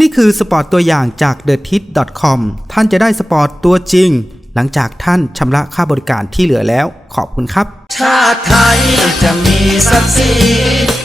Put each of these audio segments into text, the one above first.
นี่คือสปอร์ตตัวอย่างจาก t h e t i t c o m ท่านจะได้สปอร์ตตัวจริง หลังจากท่านชำระค่าบริการที่เหลือแล้ว ขอบคุณครับ ชาติไทยจะมีศักดิ์ศรี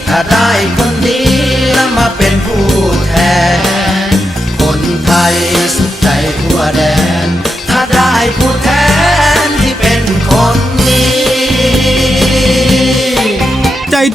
ถ้าได้คนดี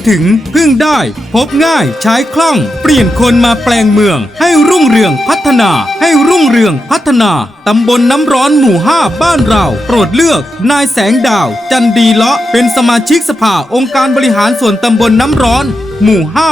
ถึงพึ่งได้พบง่ายใช้คล่อง เปลี่ยนคนมาแปลงเมือง ให้รุ่งเรืองพัฒนา ให้รุ่งเรืองพัฒนาตำบลน้ำร้อนหมู่ห้าบ้านเรา โปรดเลือกนายแสงดาว จันดีเลาะเป็นสมาชิกสภาองค์การบริหารส่วนตำบลน้ำร้อน หมู่ห้า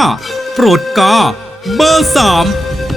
โปรดกาเบอร์สาม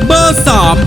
เบอร์สาม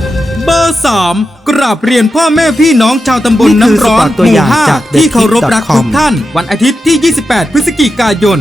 เบอร์สามกราบเรียนพ่อแม่พี่น้องชาวตำบลนี่คือน้ำร้อนสปอร์ตตัวหมู่อย่างห้าจากที่เคารพ TheTip.com รักทุกท่าน วันอาทิตย์ที่ 28 พฤศจิกายน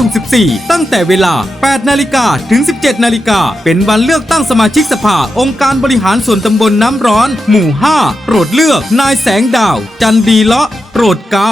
2564 ตั้งแต่เวลา 8 นาฬิกาถึง 17 นาฬิกา เป็นวันเลือกตั้งสมาชิกสภา องค์การบริหารส่วนตำบลน้ำร้อน หมู่ 5 โปรดเลือกนายแสงดาว จันดีเลาะโปรดกา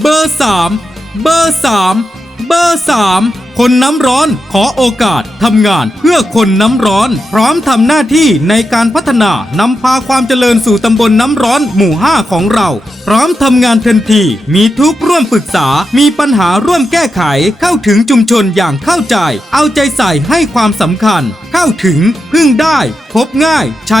เบอร์ 3 เบอร์ 3 เบอร์ 3คนน้ำร้อนขอโอกาสทำงานเพื่อคนน้ำร้อน พร้อมทำหน้าที่ในการพัฒนานำพาความเจริญสู่ตำบลน้ำร้อนหมู่ 5 ของเรา พร้อมทำงานทันที มีทุกข์ร่วมปรึกษา มีปัญหาร่วมแก้ไขเข้าถึงชุมชนอย่างเข้าใจ เอาใจใส่ให้ความสำคัญ เข้าถึง พึ่งได้ พบง่าย ใช้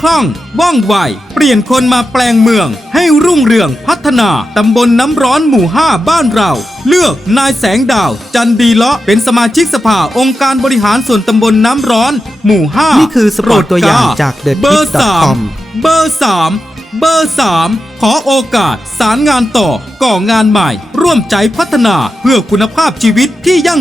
คล่องว่องไว เปลี่ยนคนมาแปลงเมือง ให้รุ่งเรืองพัฒนา ตำบลน้ำร้อนหมู่5บ้านเรา เลือกนายแสงดาว จันดีเลาะเป็นสมาชิกสภาองค์การบริหารส่วนตำบลน้ำร้อน หมู่5นี่คือสปอร์ตตัวอย่างจากเบอร์สาม TheTip.com เบอร์สาม เบอร์สามขอโอกาส สารงานต่อ ก่องานใหม่ ร่วมใจพัฒนาเพื่อคุณภาพชีวิตที่ยั่ง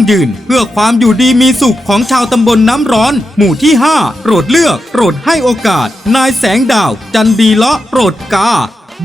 ยืน เพื่อความอยู่ดีมีสุขของชาวตำบลน้ำร้อน หมู่ที่ 5 โปรดเลือก โปรดให้โอกาส นายแสงดาว จันดีเลาะโปรดกา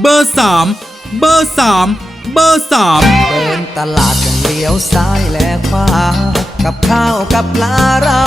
เบอร์สามเบอร์สามเบอร์สามเดินตลาดยังเลี้ยวซ้ายและขวากับข้าวกับปลาเรา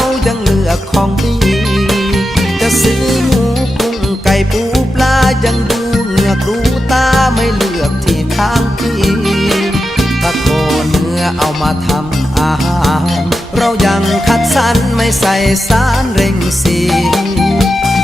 มาทำอาหาร เรายังคัดสรรไม่ใส่สารเร่งสี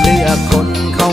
เลือกคนเข้า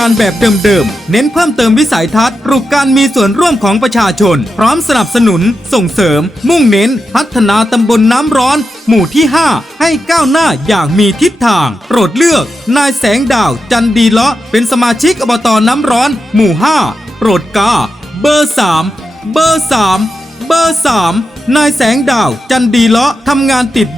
ไม่ทำงานแบบเดิมๆ เน้นเพิ่มเติมวิสัยทัศน์ปลุกการมีส่วนร่วมของประชาชน พร้อมสนับสนุน ส่งเสริม มุ่งเน้น พัฒนาตำบลน้ำร้อน หมู่ที่ 5 ให้ก้าวหน้าอย่างมีทิศทาง โปรดเลือก นายแสงดาว จันดีเลาะเป็นสมาชิกอบตน้ำร้อน หมู่ 5 โปรดกา เบอร์ 3 เบอร์ 3 เบอร์ 3 นายแสงดาว จันดีเลาะทำงานติด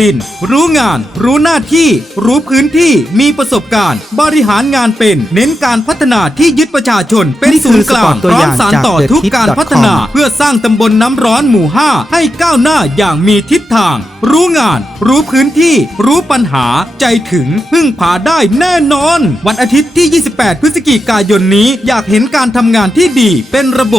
ดิน รู้งาน รู้หน้าที่ รู้พื้นที่มีประสบการณ์ บริหารงานเป็น เน้นการพัฒนาที่ยึดประชาชน เป็นนี่ศูคืนอย์กลางสปอร์ตตัวพร้ออมย่างสารจากต่อ The ทุก Tip การ dot พัฒนา com เพื่อสร้างตำบลน้ำร้อนหมู่ 5 ให้ก้าวหน้าอย่างมีทิศทาง รู้งาน รู้พื้นที่ รู้ปัญหา ใจถึงพึ่งพาได้แน่นอน วันอาทิตย์ที่ 28 พฤศจิกายนนี้อยากเห็นการทำงานที่ดี เป็นระบ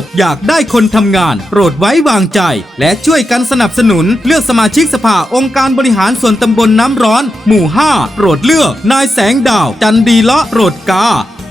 บอยากได้คนทำงาน โปรดไว้วางใจ และช่วยกันสนับสนุน เลือกสมาชิกสภาองค์การบริหารส่วนตำบลน้ำร้อน หมู่ 5 โปรดเลือก นายแสงดาว จันดีเลาะโปรดกา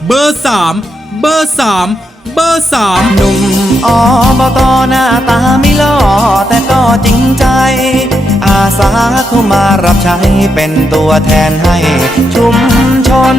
เบอร์ 3 เบอร์ 3 เบอร์ 3 หนุ่มอบตหน้าตาไม่หล่อแต่ก็จริงใจ อาสาเข้ามารับใช้เป็นตัวแทนให้ชุมชน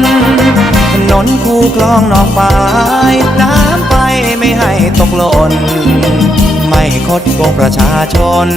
ถนนคูคลองนอกฝายน้ำไปไม่ให้ตกหล่น ดโกงประชาชน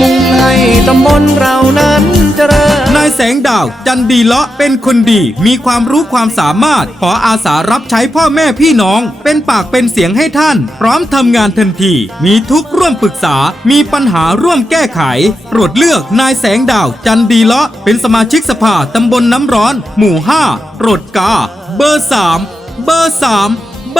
มุ่งให้ตำบลเรานั้นเจริญนายแสงดาว จันดีเลาะเป็นคนดี มีความรู้ความสามารถ ขออาสารับใช้พ่อแม่พี่น้อง เป็นปากเป็นเสียงให้ท่าน พร้อมทำงานทันที มีทุกร่วมปรึกษา มีปัญหาร่วมแก้ไข โปรดเลือกนายแสงดาว จันดีเลาะเป็นสมาชิกสภาตำบลน้ำร้อน หมู่5โปรดกา เบอร์3เบอร์3เบ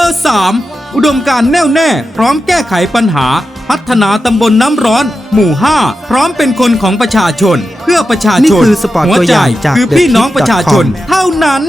อร์3 อุดมการแน่วแน่ พร้อมแก้ไขปัญหา พัฒนาตำบลน้ำร้อน หมู่ 5 พร้อมเป็นคนของประชาชน เพื่อประชาชนนี่คือสปอร์ตหัวตัวใจอย่างจากคือ The พี่น้อง Tip ประชาชน com เท่านั้น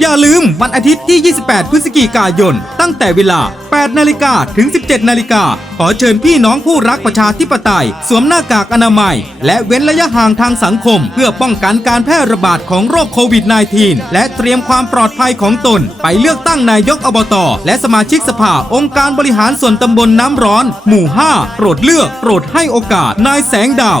อย่าลืมวันอาทิตย์ที่ 28 พฤศจิกายน ตั้งแต่เวลา 8 นาฬิกาถึง 17 นาฬิกา ขอเชิญพี่น้องผู้รักประชาธิปไตย สวมหน้ากากอนามัย และเว้นระยะห่างทางสังคม เพื่อป้องกันการแพร่ระบาดของโรคโควิด -19 และเตรียมความปลอดภัยของตน ไปเลือกตั้งนายกอบต และสมาชิกสภาองค์การบริหารส่วนตำบลน้ำร้อน หมู่ 5 โปรดเลือกโปรดให้โอกาสนายแสงดาว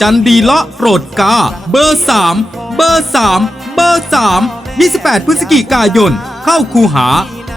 จันดีเลาะโปรดกา เบอร์ 3 เบอร์ 3 เบอร์ 3 28 พฤศจิกายน เข้าคูหา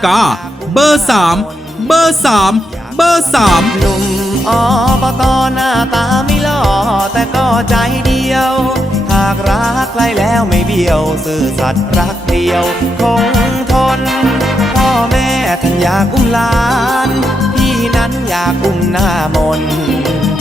กา เบอร์ 3 เบอร์ 3 เบอร์ 3 หนุ่มอบตหน้าตาไม่หล่อแต่ก็ใจเดียว หากรักใครแล้วไม่เบี้ยว ซื่อสัตย์รักเดียว คงทน พ่อแม่ท่านอยากอุ้มหลาน พี่นั้นอยากอุ้มหน้ามนอย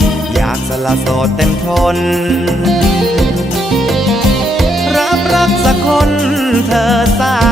ากสละโสดเต็มทน รับรักสักคนเธอสา